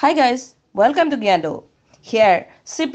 Hi guys, welcome to Gyandow. Here, C++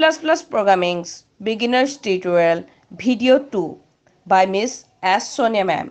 Programming's Beginner's Tutorial Video 2 by Miss S. Sonia Ma'am,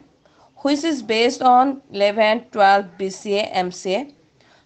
which is based on 11, 12 BCA MCA.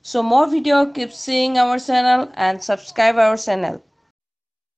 So more video, keep seeing our channel and subscribe our channel.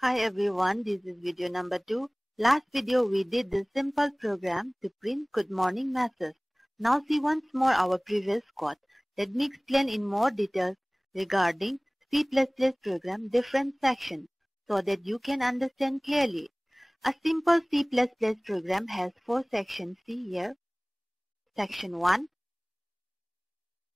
Hi everyone, this is video number 2. Last video we did the simple program to print good morning message. Now see once more our previous code. Let me explain in more details regarding C++ program different sections so that you can understand clearly. A simple C++ program has four sections. See here. Section 1.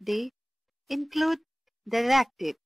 They include directive.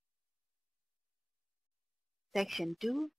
Section 2.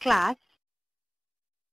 Class,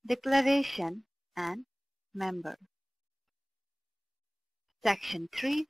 declaration and member. Section 3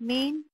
Main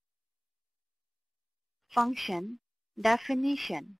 Function Definition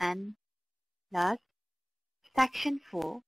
and last Section 4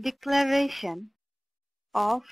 Declaration of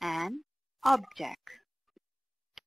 an object.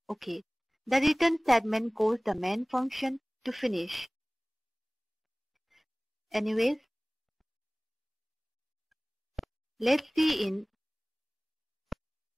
Okay, the return statement calls the main function to finish. Anyways, Let's see in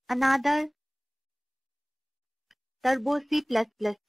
another Turbo C++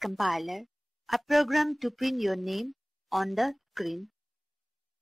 compiler, a program to print your name on the screen.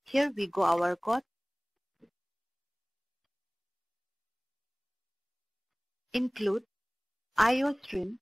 Here we go our code. Include iostream.h.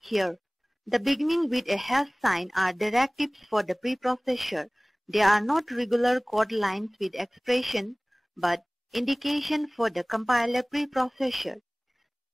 Here, the beginning with a hash sign are directives for the preprocessor they are not regular code lines with expression, but indication for the compiler preprocessor.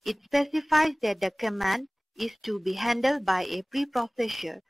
It specifies that the command is to be handled by a preprocessor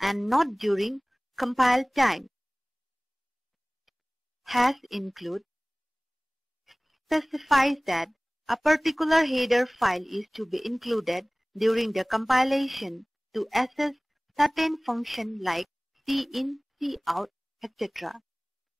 and not during compile time. Has include specifies that a particular header file is to be included during the compilation to access certain function like cin out, etc.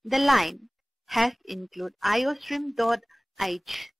The line has include iostream.h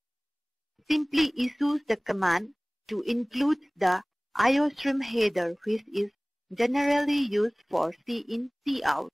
simply issues the command to include the iostream header which is generally used for cin cout.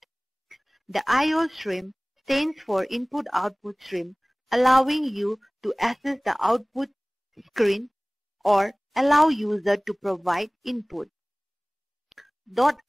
The iostream stands for input-output stream allowing you to access the output screen or allow user to provide input.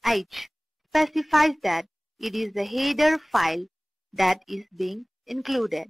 .h specifies that it is the header file that is being included.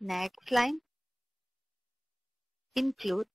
Next line. Include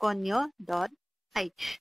conio.h.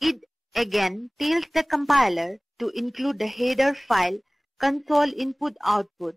It again tells the compiler to include the header file console input output.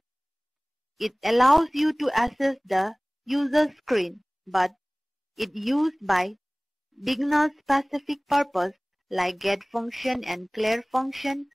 It allows you to access the user screen, but it used by beginner specific purpose like get function and clear function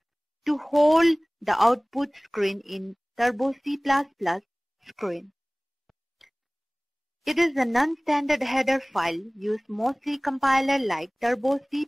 to hold the output screen in Turbo C++ screen. It is a non-standard header file used mostly compiler like Turbo C++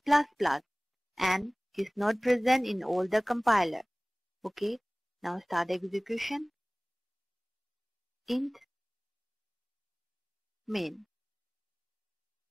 and is not present in all the compiler. Okay, now start execution. int main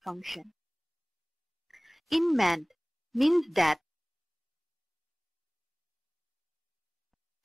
function in main means that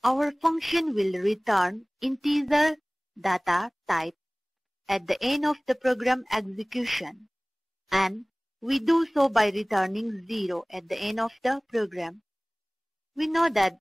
our function will return integer data type at the end of the program execution and we do so by returning 0 at the end of the program. We know that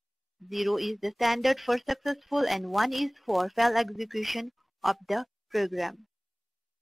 0 is the standard for successful and 1 is for fail execution of the program.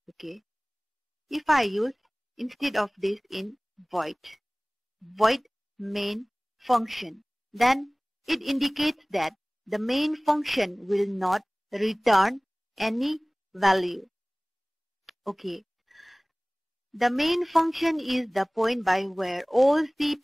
Okay. If I use instead of this in void. Void main function. Then it indicates that the main function will not return any value. Okay. The main function is the point by where all C++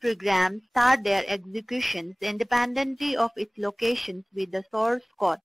programs start their executions independently of its locations with the source code.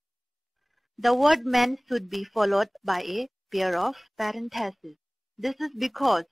The word main should be followed by a pair of parentheses. This is because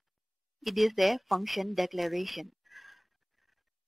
it is a function declaration.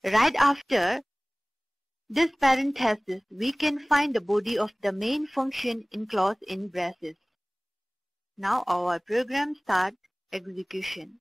Right after this parenthesis, we can find the body of the main function enclosed in braces. Now our program start execution.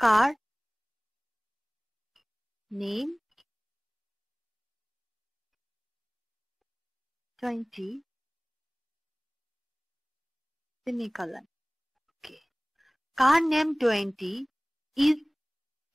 Char name 20 semicolon. Okay. Char name 20 is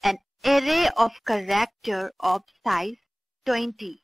an array of character of size 20.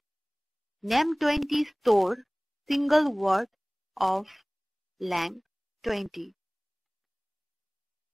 Name 20 store single word of length 20.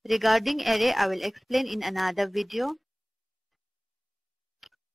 Regarding array, I will explain in another video.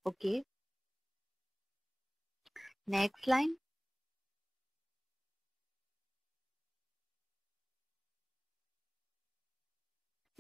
Okay. Next line.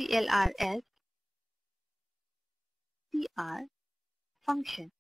CLRS CR function.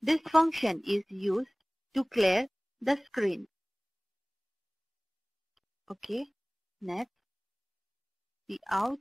This function is used to clear the screen. Okay, next, the out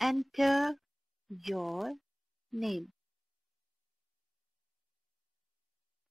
enter your name.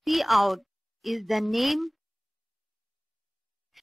Cout is the name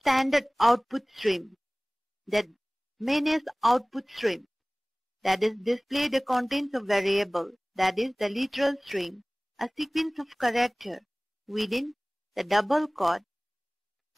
standard output stream that means output stream that is display the contents of variable that is the literal string a sequence of character within the double quote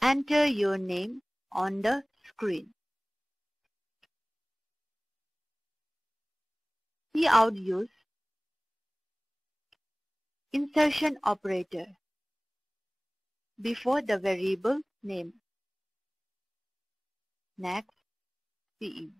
enter your name on the screen. Cout use insertion operator. Before the variable name Next, cin.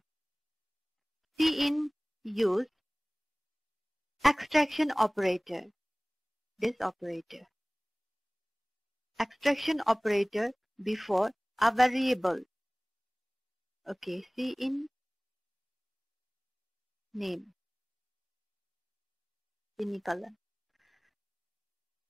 cin use extraction operator. This operator. Extraction operator before a variable. Okay, cin name. Semicolon.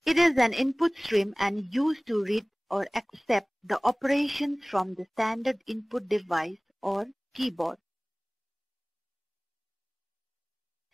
It is an input stream and used to read or accept the operations from the standard input device or keyboard.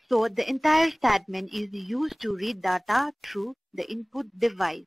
So the entire statement is used to read data through the input device.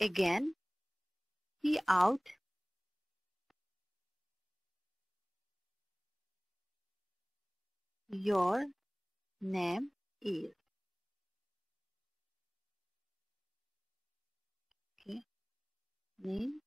Again, cout your name is name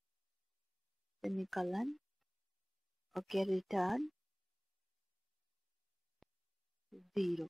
semicolon okay return 0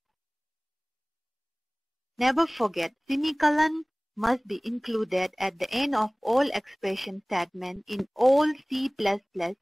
never forget semicolon must be included at the end of all expression statement in all C++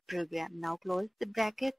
program. Now close the bracket.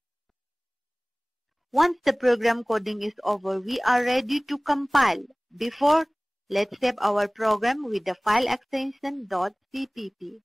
Once the program coding is over, we are ready to compile. Before, let's save our program with the file extension .cpp.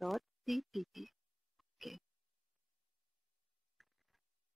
cpp. Okay.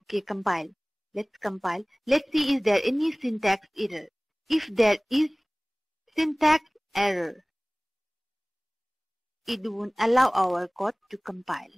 Okay, compile. Let's compile. Let's see is there any syntax error. If there is syntax error, it won't allow our code to compile.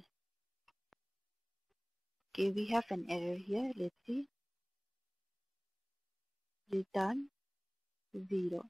Okay, we have an error here. Let's see. Return 0.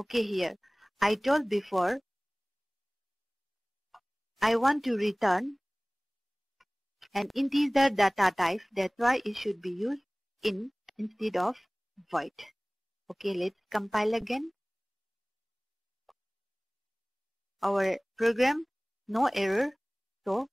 Okay, here. I told before I want to return an integer data type. That's why it should be used in instead of void. Okay, let's compile again. Our program, no error. So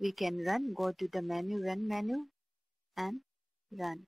we can run, go to the menu, run menu and run.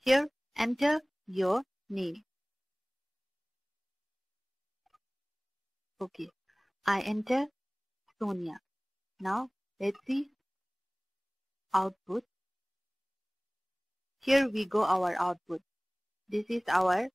Here, enter your name. Okay, I enter Sonia. Now let's see output. Here we go our output. This is our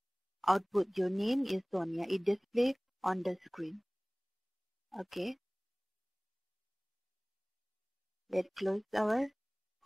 output. Your name is Sonia. It display on the screen. Okay. Let's close our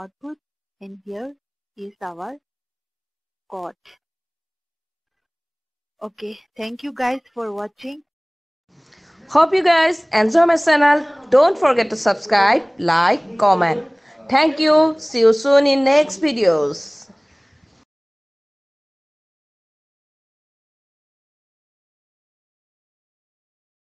output and here is our code. Okay. Thank you guys for watching. Hope you guys enjoy my channel. Don't forget to subscribe, like, comment. Thank you. See you soon in next videos.